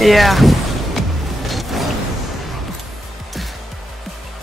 Yeah.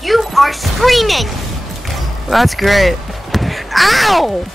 You are screaming! That's great. Ow!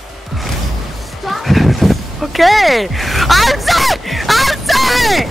Stop. Okay! I'm sorry! I'm sorry!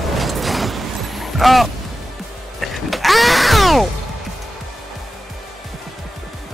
Oh. Ow!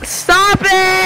Stop it!